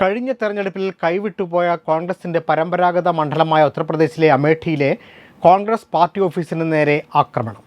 കഴിഞ്ഞ തെരഞ്ഞെടുപ്പിൽ കൈവിട്ടുപോയ കോൺഗ്രസിന്റെ പരമ്പരാഗത മണ്ഡലമായ ഉത്തർപ്രദേശിലെ അമേഠിയിലെ കോൺഗ്രസ് പാർട്ടി ഓഫീസിന് നേരെ ആക്രമണം.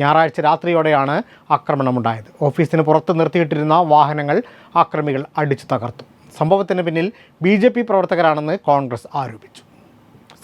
ഞായറാഴ്ച രാത്രിയോടെയാണ് ആക്രമണമുണ്ടായത്. ഓഫീസിന് പുറത്ത് നിർത്തിയിട്ടിരുന്ന വാഹനങ്ങൾ ആക്രമികൾ അടിച്ചു തകർത്തു. സംഭവത്തിന് പിന്നിൽ ബി ജെ പി പ്രവർത്തകരാണെന്ന് കോൺഗ്രസ് ആരോപിച്ചു.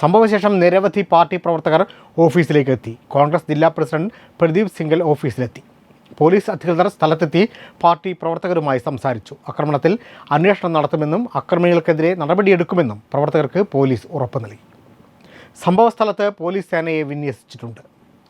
സംഭവശേഷം നിരവധി പാർട്ടി പ്രവർത്തകർ ഓഫീസിലേക്ക് എത്തി. കോൺഗ്രസ് ജില്ലാ പ്രസിഡന്റ് പ്രദീപ് സിംഗൽ ഓഫീസിലെത്തി. പോലീസ് അധികൃതർ സ്ഥലത്തെത്തി പാർട്ടി പ്രവർത്തകരുമായി സംസാരിച്ചു. ആക്രമണത്തിൽ അന്വേഷണം നടത്തുമെന്നും അക്രമികൾക്കെതിരെ നടപടിയെടുക്കുമെന്നും പ്രവർത്തകർക്ക് പോലീസ് ഉറപ്പു നൽകി. സംഭവസ്ഥലത്ത് പോലീസ് സേനയെ വിന്യസിച്ചിട്ടുണ്ട്.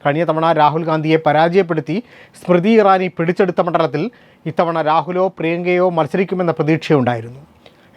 കഴിഞ്ഞ തവണ രാഹുൽ ഗാന്ധിയെ പരാജയപ്പെടുത്തി സ്മൃതി ഇറാനി പിടിച്ചെടുത്ത മണ്ഡലത്തിൽ ഇത്തവണ രാഹുലോ പ്രിയങ്കയോ മത്സരിക്കുമെന്ന പ്രതീക്ഷയുണ്ടായിരുന്നു.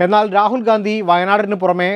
എന്നാൽ രാഹുൽ ഗാന്ധി വയനാടിന് പുറമെ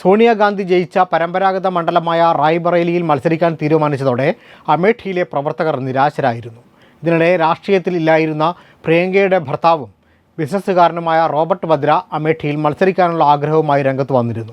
സോണിയാഗാന്ധി ജയിച്ച പരമ്പരാഗത മണ്ഡലമായ റായ്ബറേലിയിൽ മത്സരിക്കാൻ തീരുമാനിച്ചതോടെ അമേഠിയിലെ പ്രവർത്തകർ നിരാശരായിരുന്നു. ഇതിനിടെ രാഷ്ട്രീയത്തിൽ ഇല്ലായിരുന്ന പ്രിയങ്കയുടെ ഭർത്താവും ബിസിനസ്സുകാരനുമായ റോബർട്ട് വദ്ര അമേഠിയിൽ മത്സരിക്കാനുള്ള ആഗ്രഹവുമായി രംഗത്ത് വന്നിരുന്നു.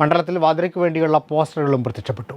മണ്ഡലത്തിൽ വാദ്രയ്ക്ക് വേണ്ടിയുള്ള പോസ്റ്ററുകളും പ്രത്യക്ഷപ്പെട്ടു.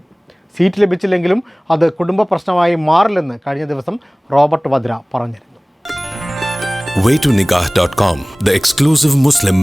സീറ്റ് ലഭിച്ചില്ലെങ്കിലും അത് കുടുംബ പ്രശ്നമായി മാറില്ലെന്ന് കഴിഞ്ഞ ദിവസം റോബർട്ട് വദ്ര പറഞ്ഞിരുന്നു. Waytonikah.com, the exclusive Muslim.